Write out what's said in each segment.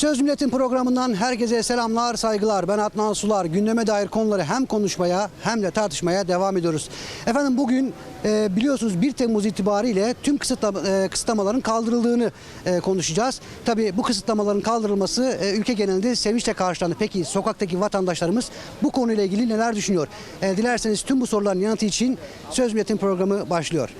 Söz Milletin programından herkese selamlar, saygılar. Ben Adnan Sular. Gündeme dair konuları hem konuşmaya hem de tartışmaya devam ediyoruz. Efendim bugün e, biliyorsunuz 1 Temmuz itibariyle tüm e, kısıtlamaların kaldırıldığını e, konuşacağız. Tabii bu kısıtlamaların kaldırılması ülke genelinde sevinçle karşılandı. Peki sokaktaki vatandaşlarımız bu konuyla ilgili neler düşünüyor? Dilerseniz tüm bu soruların yanıtı için Söz Milletin programı başlıyor.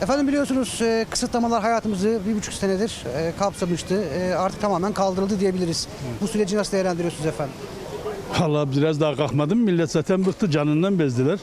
Efendim biliyorsunuz kısıtlamalar hayatımızı bir buçuk senedir kapsamıştı. Artık tamamen kaldırıldı diyebiliriz. Bu süreci nasıl değerlendiriyorsunuz efendim? Valla biraz daha kalkmadım. Millet zaten bıktı. Canından bezdiler.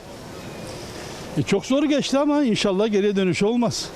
E, çok zor geçti ama inşallah geriye dönüş olmaz.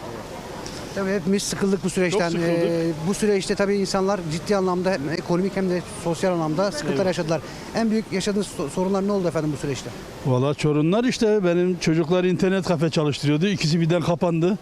Tabii hepimiz sıkıldık bu süreçten. Çok sıkıldık. Ee, bu süreçte tabii insanlar ciddi anlamda hem ekonomik hem de sosyal anlamda sıkıntılar yaşadılar. En büyük yaşadığınız so- sorunlar ne oldu efendim bu süreçte? Valla Çorunlar işte benim çocuklar internet kafe çalıştırıyordu. İkisi birden kapandı.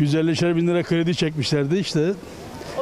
150'şer bin lira kredi çekmişlerdi işte.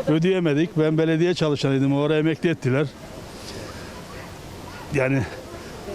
Ödeyemedik. Ben belediye çalışanıydım. Oraya emekli ettiler. Yani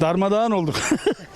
darmadağın olduk.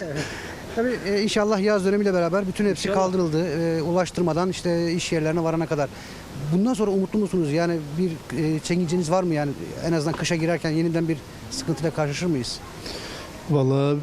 Tabii e, inşallah yaz dönemiyle beraber bütün hepsi kaldırıldı. E, ulaştırmadan işte iş yerlerine varana kadar. Bundan sonra umutlu musunuz? Yani bir e, var mı yani en azından kışa girerken yeniden bir sıkıntıyla karşılaşır mıyız? Valla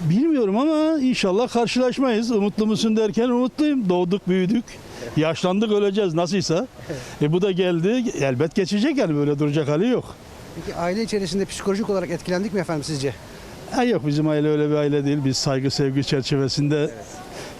bilmiyorum ama inşallah karşılaşmayız. Umutlu musun derken umutluyum. Doğduk, büyüdük. Yaşlandık, öleceğiz nasılsa. E bu da geldi. Elbet geçecek yani böyle duracak hali yok. Peki aile içerisinde psikolojik olarak etkilendik mi efendim sizce? Ha yok bizim aile öyle bir aile değil. Biz saygı sevgi çerçevesinde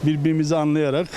birbirimizi anlayarak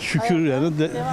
şükür yani de,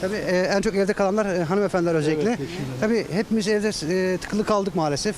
Tabii e, en çok evde kalanlar e, hanımefendiler özellikle. Tabii hepimiz evde e, tıkılı kaldık maalesef.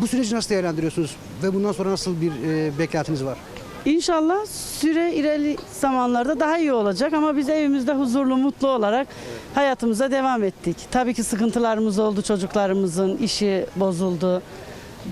Bu süreci nasıl değerlendiriyorsunuz ve bundan sonra nasıl bir e, beklentiniz var? İnşallah süre ileri zamanlarda daha iyi olacak ama biz evimizde huzurlu, mutlu olarak hayatımıza devam ettik. Tabii ki sıkıntılarımız oldu, çocuklarımızın işi bozuldu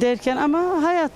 derken ama hayat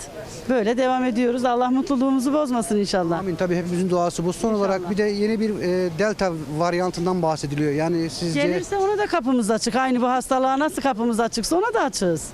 böyle devam ediyoruz. Allah mutluluğumuzu bozmasın inşallah. Amin. Tabii hepimizin duası bu. Son olarak bir de yeni bir e, delta varyantından bahsediliyor. Yani sizce Gelirse ona da kapımız açık. Aynı bu hastalığa nasıl kapımız açıksa ona da açığız.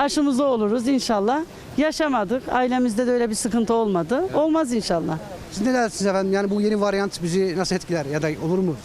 Aşımızı oluruz inşallah. Yaşamadık. Ailemizde de öyle bir sıkıntı olmadı. Olmaz inşallah. siz ne dersiniz efendim? Yani bu yeni varyant bizi nasıl etkiler ya da olur mu?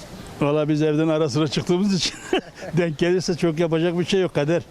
Valla biz evden ara sıra çıktığımız için denk gelirse çok yapacak bir şey yok kader.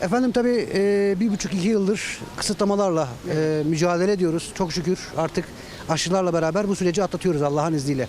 Efendim tabii e, bir buçuk iki yıldır kısıtlamalarla e, mücadele ediyoruz. Çok şükür artık aşılarla beraber bu süreci atlatıyoruz Allah'ın izniyle.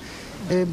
E,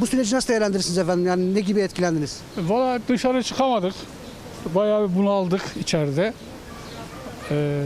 bu süreci nasıl değerlendirirsiniz efendim? Yani ne gibi etkilendiniz? Valla dışarı çıkamadık. Bayağı bir bunaldık içeride. Ee,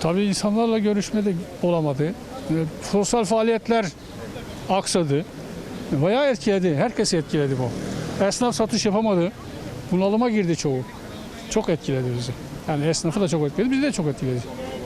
tabii insanlarla görüşme de olamadı. Ee, sosyal faaliyetler aksadı. Bayağı etkiledi. Herkesi etkiledi bu. Esnaf satış yapamadı. Bunalıma girdi çoğu. Çok etkiledi bizi. Yani esnafı da çok etkiledi, bizi de çok etkiledi.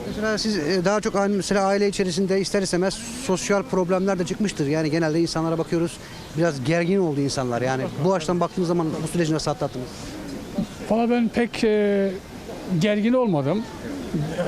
Mesela siz e, daha çok mesela aile içerisinde ister istemez sosyal problemler de çıkmıştır. Yani genelde insanlara bakıyoruz biraz gergin oldu insanlar. Yani bu açıdan baktığınız zaman bu süreci nasıl atlattınız? Valla ben pek e, gergin olmadım.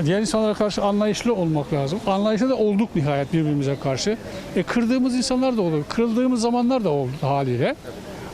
Diğer insanlara karşı anlayışlı olmak lazım. Anlayışlı da olduk nihayet birbirimize karşı. E, kırdığımız insanlar da oldu. Kırıldığımız zamanlar da oldu haliyle.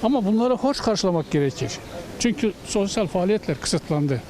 Ama bunları hoş karşılamak gerekir. Çünkü sosyal faaliyetler kısıtlandı.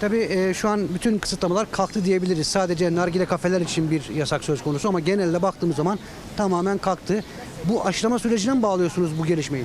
Tabii e, şu an bütün kısıtlamalar kalktı diyebiliriz. Sadece nargile kafeler için bir yasak söz konusu ama genelde baktığımız zaman tamamen kalktı. Bu aşılama sürecine mi bağlıyorsunuz bu gelişmeyi?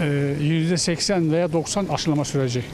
E, %80 veya 90 aşılama süreci.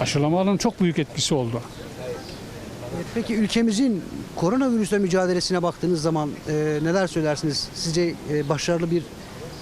Aşılamanın çok büyük etkisi oldu. E, Peki ülkemizin koronavirüsle mücadelesine baktığınız zaman e, neler söylersiniz? Sizce e, başarılı bir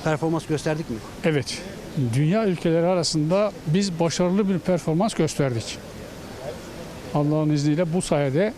performans gösterdik mi? Evet, dünya ülkeleri arasında biz başarılı bir performans gösterdik. Allah'ın izniyle bu sayede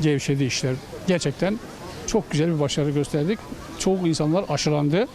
gevşedi işler. Gerçekten çok güzel bir başarı gösterdik. Çoğu insanlar aşılandı.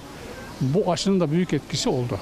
Bu aşının da büyük etkisi oldu.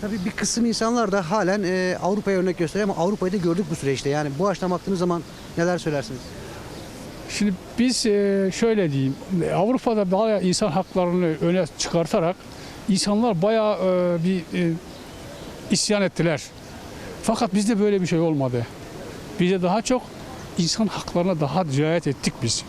Tabii bir kısım insanlar da halen e, Avrupa'ya örnek gösteriyor ama Avrupa'yı da gördük bu süreçte. Yani bu açıdan baktığınız zaman neler söylersiniz? Şimdi biz e, şöyle diyeyim, Avrupa'da bayağı insan haklarını öne çıkartarak insanlar bayağı e, bir e, isyan ettiler. Fakat bizde böyle bir şey olmadı. Bize daha çok insan haklarına daha riayet ettik biz.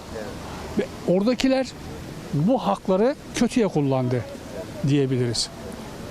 Ve oradakiler bu hakları kötüye kullandı diyebiliriz.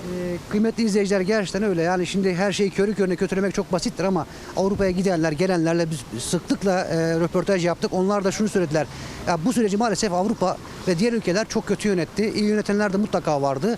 Ee, kıymetli izleyiciler gerçekten öyle. Yani şimdi her şeyi körü körüne kötülemek çok basittir ama Avrupa'ya gidenler, gelenlerle biz sıklıkla e, röportaj yaptık. Onlar da şunu söylediler. Ya bu süreci maalesef Avrupa ve diğer ülkeler çok kötü yönetti. İyi yönetenler de mutlaka vardı.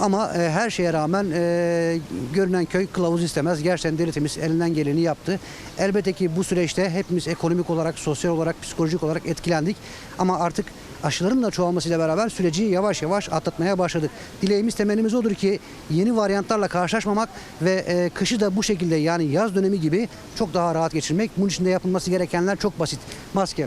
Ama e, her şeye rağmen e, görünen köy kılavuz istemez. Gerçekten devletimiz elinden geleni yaptı. Elbette ki bu süreçte hepimiz ekonomik olarak, sosyal olarak, psikolojik olarak etkilendik. Ama artık aşıların da çoğalmasıyla beraber süreci yavaş yavaş atlatmaya başladık. Dileğimiz temennimiz odur ki yeni varyantlarla karşılaşmamak ve e, kışı da bu şekilde yani yaz dönemi gibi çok daha rahat geçirmek. Bunun için de yapılması gerekenler çok basit. Maske,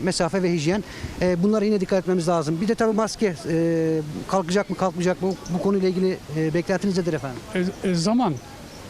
mesafe ve hijyen. E, bunlara yine dikkat etmemiz lazım. Bir de tabii maske e, kalkacak mı kalkmayacak mı bu konuyla ilgili e, beklentiniz nedir efendim? E, e, zaman,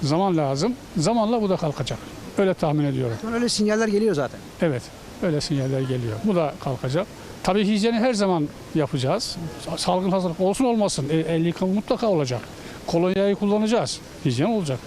zaman lazım. Zamanla bu da kalkacak. Öyle tahmin ediyorum. Şu an öyle sinyaller geliyor zaten. Evet, öyle sinyaller geliyor. Bu da kalkacak. Tabii hijyeni her zaman yapacağız. Salgın hazırlık olsun olmasın. E, el yıkama mutlaka olacak. Kolonyayı kullanacağız. Hijyen olacak.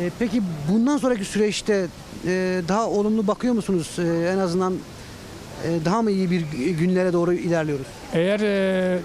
E, peki bundan sonraki süreçte e, daha olumlu bakıyor musunuz? E, en azından e, daha mı iyi bir günlere doğru ilerliyoruz? Eğer e,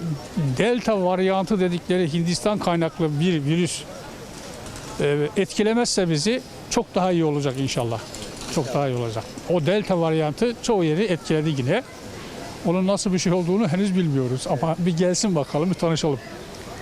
delta varyantı dedikleri Hindistan kaynaklı bir virüs e, etkilemezse bizi çok daha iyi olacak inşallah. Çok daha iyi olacak. O delta varyantı çoğu yeri etkiledi yine. Onun nasıl bir şey olduğunu henüz bilmiyoruz ama bir gelsin bakalım bir tanışalım.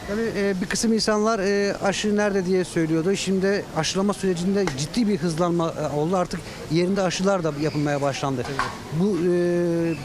Tabii e, bir kısım insanlar e, aşı nerede diye söylüyordu. Şimdi aşılama sürecinde ciddi bir hızlanma e, oldu. Artık yerinde aşılar da yapılmaya başlandı. Bu e,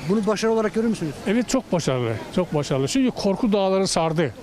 bunu başarı olarak görür müsünüz? Evet çok başarılı. Çok başarılı. Çünkü korku dağları sardı.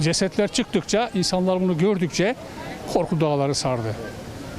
Cesetler çıktıkça, insanlar bunu gördükçe korku dağları sardı.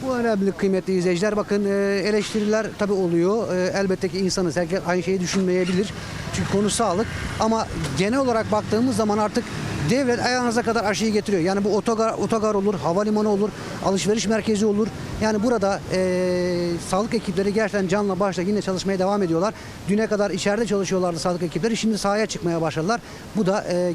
Bu önemli kıymetli izleyiciler. Bakın e, eleştiriler tabii oluyor. E, Elbette ki insanız. Herkes aynı şeyi düşünmeyebilir. Çünkü konu sağlık. Ama genel olarak baktığımız zaman artık devlet ayağınıza kadar aşıyı getiriyor. Yani bu otogar, otogar olur, havalimanı olur, alışveriş merkezi olur. Yani burada e, sağlık ekipleri gerçekten canla başla yine çalışmaya devam ediyorlar. Düne kadar içeride çalışıyorlardı sağlık ekipleri. Şimdi sahaya çıkmaya başladılar. Bu da e,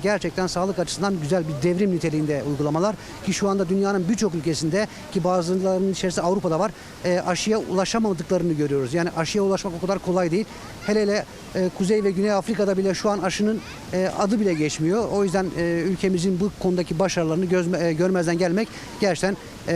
gerçekten sağlık açısından güzel bir devrim niteliğinde uygulamalar. Ki şu anda dünyanın birçok ülkesinde ki bazılarının içerisinde Avrupa'da var. e, aşıya ulaşamadıklarını görüyoruz. Yani aşıya ulaşmak o kadar kolay değil. Hele hele e, Kuzey ve Güney Afrika'da bile şu an aşının e, adı bile geçmiyor. O yüzden e, ülkemizin bu konudaki başarılarını gözme- e, görmezden gelmek gerçekten e,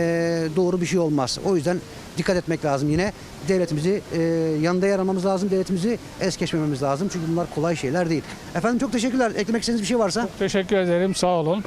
doğru bir şey olmaz. O yüzden dikkat etmek lazım yine. Devletimizi e, yanında yer almamız lazım. Devletimizi es geçmememiz lazım. Çünkü bunlar kolay şeyler değil. Efendim çok teşekkürler. Eklemek istediğiniz bir şey varsa. Teşekkür ederim. Sağ olun.